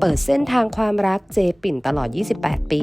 เปิดเส้นทางความรักเจปิ่นตลอด 28 ปี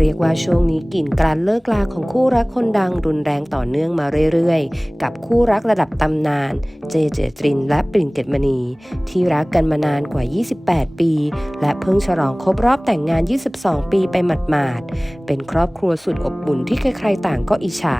เรียกว่าช่วงนี้กลิ่นการเลิกลาของคู่รักคนดังรุนแรงต่อเนื่องมาเรื่อยๆ กับคู่รักระดับตำนาน เจเจตริน และปรินเกตมณี ที่รักกันมานานกว่า 28 ปี และเพิ่งฉลองครบรอบแต่งงาน 22 ปีไปหมาดๆ เป็นครอบครัวสุดอบอุ่นที่ใครๆต่างก็อิจฉา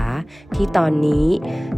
ที่ตอนนี้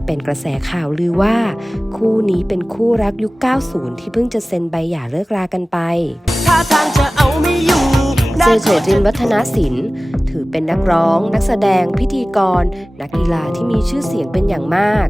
เป็นกระแสข่าวลือว่า คู่นี้เป็นคู่รักยุค 90 ที่เพิ่งจะเซ็นใบหย่าเลิกรากันไปท่าทางจะเอาไม่อยู่ เจเจรินวัฒนศิลป์ ถือเป็นนักร้อง นักแสดง พิธีกร นักกีฬาที่มีชื่อเสียงเป็นอย่างมาก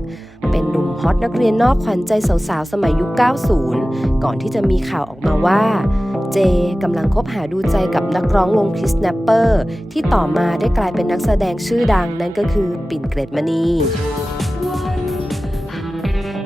เป็นหนุ่มฮอตนักเรียนนอกขวัญใจสาวๆ สมัยยุค 90 ก่อนที่จะมีข่าวออกมาว่า เจกำลังคบหาดูใจกับนักร้องวงคริสแนปเปอร์ ที่ต่อมาได้กลายเป็นนักแสดงชื่อดังนั่นก็คือปิ่นเกรดมณี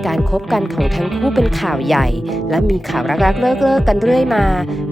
การคบกันของทั้งคู่เป็นข่าวใหญ่ และมีข่าวรักๆเลิกๆกันเรื่อยมา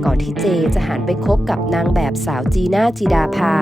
ก่อนที่เจจะหันไปคบกับนางแบบสาวจีน่าจีดาภา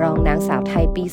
รองนางสาวไทยปี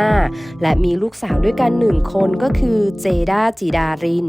2535 และมีลูกสาวด้วยกันหนึ่งคนก็คือเจด้าจีดาริน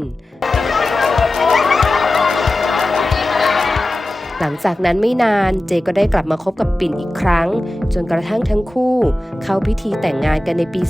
หลังจากนั้นไม่นานเจก็ได้กลับมาคบกับปิ่นอีกครั้ง จนกระทั่งทั้งคู่ เข้าพิธีแต่งงานกันในปี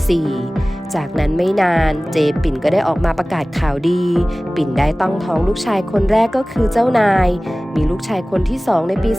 2544 จากนั้นไม่นานเจปิ่นก็ได้ออกมาประกาศข่าวดี ปิ่นได้ตั้งท้องลูกชายคนแรกก็คือเจ้านาย มีลูกชายคนที่สองในปี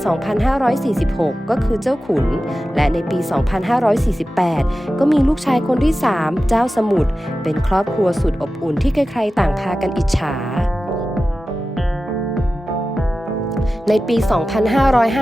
2546 ก็คือเจ้าขุน และในปี 2548 ก็มีลูกชายคนที่ 3 เจ้าสมุทรเป็นครอบครัวสุดอบอุ่นที่ใครๆต่างพากันอิจฉา ในปี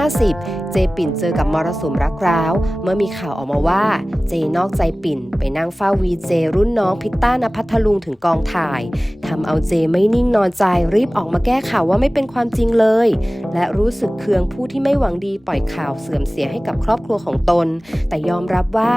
2550 เจปิ่นเจอกับมรสุมรักร้าว เมื่อมีข่าวออกมาว่า เจนอกใจปิ่น ไปนั่งเฝ้าวีเจรุ่นน้องพิตต้านพัทลุงถึงกองถ่ายทำเอาเจไม่นิ่งนอนใจรีบออกมาแก้ข่าวว่าไม่เป็นความจริงเลย และรู้สึกเคืองผู้ที่ไม่หวังดีปล่อยข่าวเสื่อมเสียให้กับครอบครัวของตน แต่ยอมรับว่า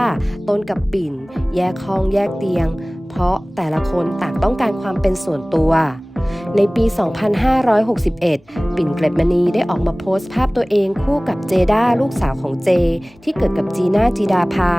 ตนกับปิ่น แยกห้องแยกเตียง เพราะแต่ละคนต่างต้องการความเป็นส่วนตัว ในปี 2561 ปิ่นเกล็ดมณีได้ออกมาโพสต์ภาพตัวเองคู่กับเจด้าลูกสาวของเจ ที่เกิดกับจีน่าจีดาภา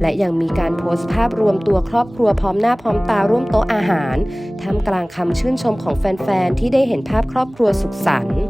และยังมีการโพสต์ภาพรวมตัวครอบครัวพร้อมหน้าพร้อมตาร่วมโต๊ะอาหารท่ามกลางคำชื่นชมของแฟน ๆ ที่ได้เห็นภาพครอบครัวสุขสันต์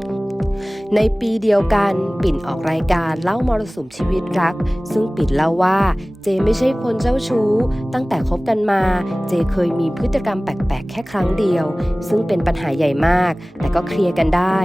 ในปีเดียวกันปิ่นออกรายการเล่ามรสุมชีวิตรัก ซึ่งปิ่นเล่าว่าเจไม่ใช่คนเจ้าชู้ ตั้งแต่คบกันมา เจเคยมีพฤติกรรมแปลกๆ แค่ครั้งเดียว ซึ่งเป็นปัญหาใหญ่มาก แต่ก็เคลียร์กันได้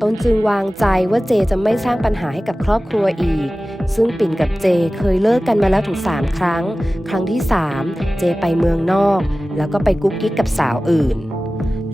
ตนจึงวางใจว่าเจจะไม่สร้างปัญหาให้กับครอบครัวอีก ซึ่งปิ่นกับเจเคยเลิกกันมาแล้วถึง 3 ครั้ง ครั้งที่ 3 เจไปเมืองนอก แล้วก็ไปกุ๊กกิ๊กกับสาวอื่น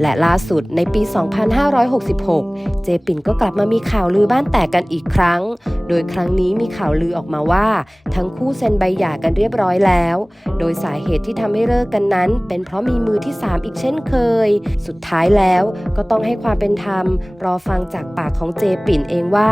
และล่าสุดในปี 2566 เจปิ่นก็กลับมามีข่าวลือบ้านแตกกันอีกครั้ง โดยครั้งนี้มีข่าวลือออกมาว่า ทั้งคู่เซ็นใบหย่ากันเรียบร้อยแล้ว โดยสาเหตุที่ทำให้เลิกกันนั้น เป็นเพราะมีมือที่ 3 อีกเช่นเคย สุดท้ายแล้วก็ต้องให้ความเป็นธรรม รอฟังจากปากของเจปิ่นเองว่า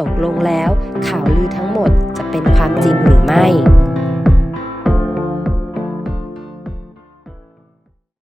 ตกลงแล้วข่าวลือทั้งหมดจะเป็นความจริงหรือไม่